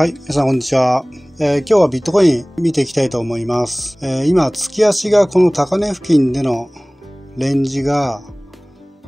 はい、皆さんこんにちは。えー、今日はビットコイン見ていきたいと思います。えー、今、月足がこの高値付近でのレンジが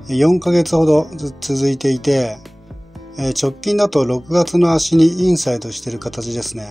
4ヶ月ほど続いていて、えー、直近だと6月の足にインサイドしている形ですね。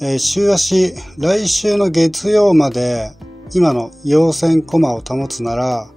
え週足、来週の月曜まで今の陽線コマを保つなら、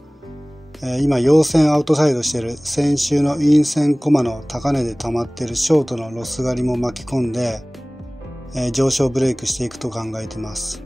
今陽線アウトサイドしてる先週の陰線コマの高値で溜まってるショートのロス狩りも巻き込んで、上昇ブレイクしていくと考えてます。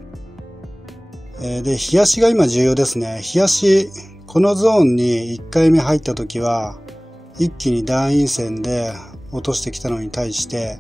で、日足が今重要ですね。日足、このゾーンに1回目入った時は、一気にダウン線で落としてきたのに対して、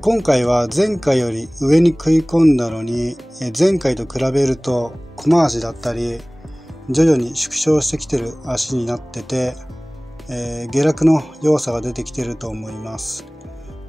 今回は前回より上に食い込んだのに、前回と比べると小回しだったり、徐々に縮小してきてる足になってて、えー、下落の弱さが出てきてると思います。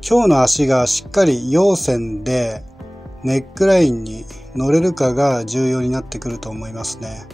今日の足がしっかり陽線でネックラインに乗れるかが重要になってくると思いますね。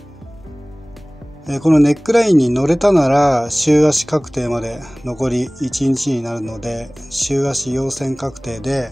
え、このネックラインに乗れたなら週足確定まで残り1日になるので週足陽線確定で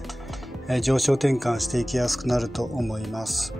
上昇転換していきやすくなると思います。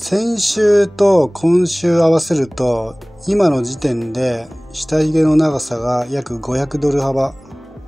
先週と今週合わせると今の時点で下髭の長さが約500ドル幅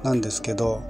なんですけど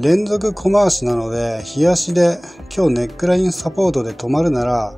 連続小回しなので日足で今日ネックラインサポートで止まるなら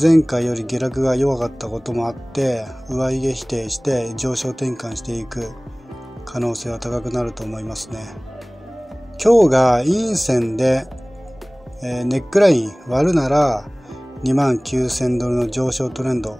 前回より下落が弱かったこともあって上髭否定して上昇転換していく可能性は高くなると思いますね。今日が陰線でネックライン割るなら2万9000ドルの上昇トレンド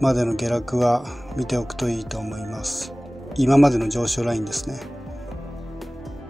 までの下落は見ておくといいと思います。今までの上昇ラインですね。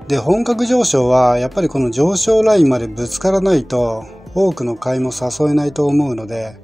で本格上昇はやっぱりこの上昇ラインまでぶつからないと多くの買いも誘えないと思うので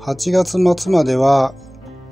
8月末までは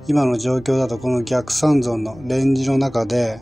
今の状況だとこの逆三尊のレンジの中で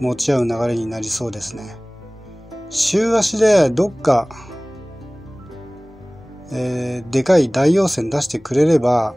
持ち合う流れになりそうですね。週足でどっかえー、でかい大陽線出してくれれば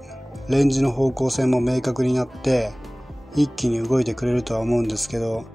レンジの方向性も明確になって一気に動いてくれるとは思うんですけど、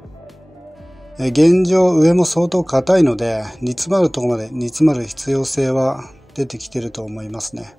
えー、現状上も相当硬いので煮詰まるところまで煮詰まる必要性は出てきてると思いますね。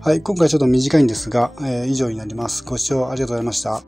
はい、今回ちょっと短いんですが、えー、以上になります。ご視聴ありがとうございました。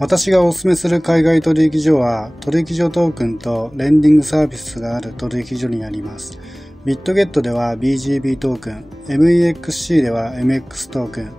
私がお勧めする海外取引所は取引所トークンとレンディングサービスがある取引所になります。ビットゲットでは BGB トークン、MEXC では MX トークン、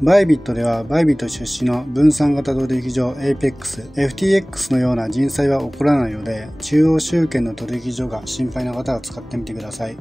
バイビットではバイビット出資の分散型取引所 APEX、FTX のような人災は起こらないので、中央集権の取引所が心配な方は使ってみてください。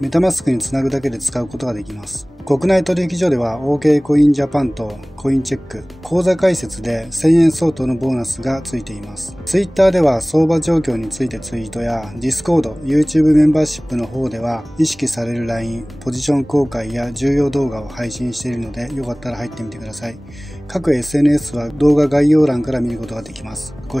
メタマスクにつなぐだけで使うことができます。国内取引所では OK コインジャパンとコインチェック、口座開設で1000円相当のボーナスがついています。Twitter では相場状況についてツイートや Discord、YouTube メンバーシップの方では意識される LINE、ポジション公開や重要動画を配信しているのでよかったら入ってみてください。各 SNS は動画概要欄から見ることができます。ご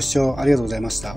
視聴ありがとうございました。